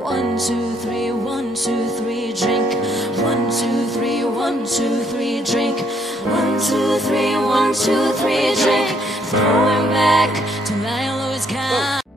One, two, three, one, two, three, drink. One, two, three, one, two, three, drink. One, two, three, one, two, three, drink. Throwing back till I lose count.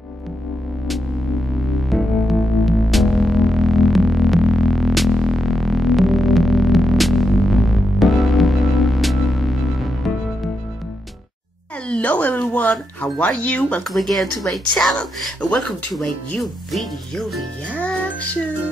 Hello everyone, how are you? Welcome again to my channel and welcome to my new video reaction.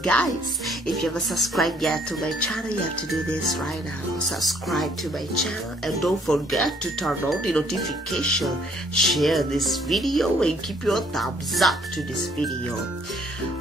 Guys, if you haven't subscribed yet to my channel, you have to do this right now. Subscribe to my channel and don't forget to turn on the notification. Share this video and keep your thumbs up to this video.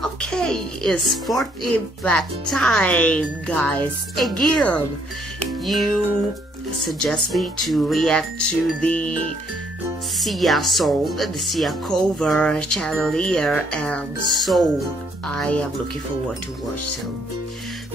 Okay, it's 14 back time, guys. Again, you suggest me to react to the Sia song, the Sia cover, Chandelier, and Soul. I am looking forward to watch them.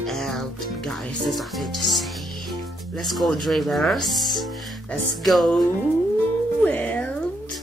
And guys, there's nothing to say. Let's go, dreamers. Let's go and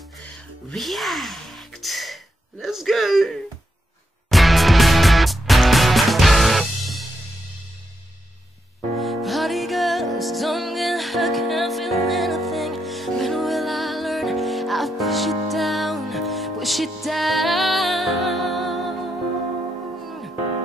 react. Let's go. Push it down.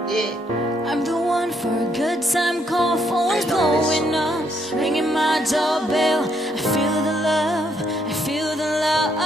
Yeah. I'm the one for a good time call, phone's blowing up, ringing my doorbell. I feel the love, I feel the love.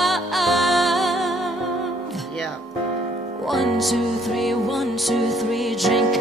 Yeah. One, two, three, one, two, three, drink.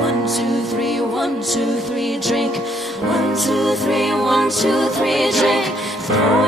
One, two, three, one, two, three, drink. One, two, three, one, two, three, drink. Throwing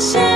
from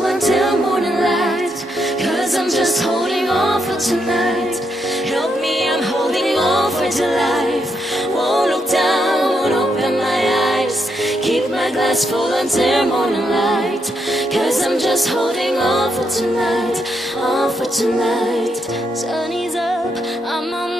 until morning light. Cause I'm just holding on for tonight. Help me, I'm holding on for dear life. Won't look down, won't open my eyes. Keep my glass full until morning light. Cause I'm just holding on for tonight. On for tonight. Sun is up, I'm a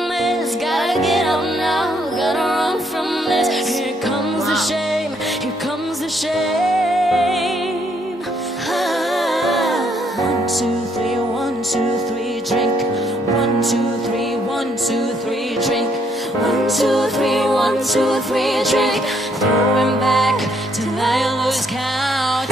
two, three, one, two, three, drink. Throwing back till I lose count.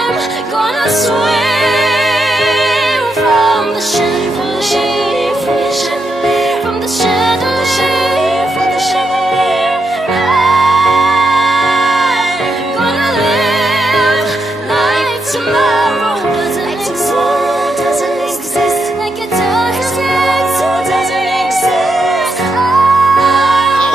I'm gonna swim from the chandelier,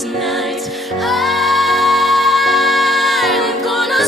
tonight. I'm gonna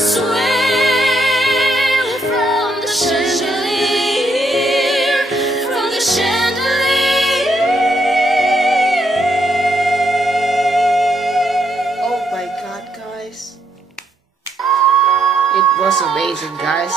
from the chandelier, from the chandelier. Oh my god, guys. It was amazing, guys.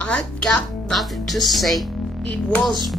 I got nothing to say. It was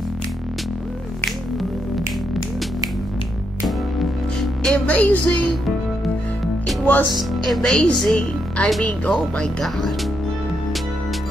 amazing. It was amazing. I mean, oh my god.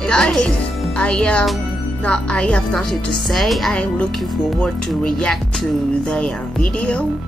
Guys, I am not I have nothing to say. I am looking forward to react to their video.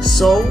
So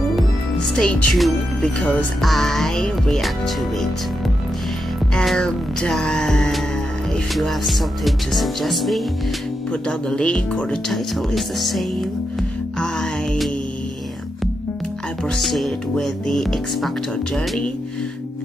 stay tuned because I react to it. And uh, if you have something to suggest me, put down the link or the title is the same. I I proceed with the X Factor journey.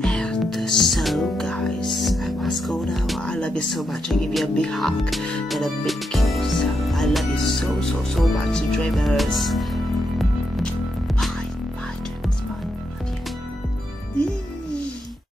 And so, guys, I must go now. Oh, I love you so much. I give you a big hug and a big kiss. I love you so, so, so much, dreamers.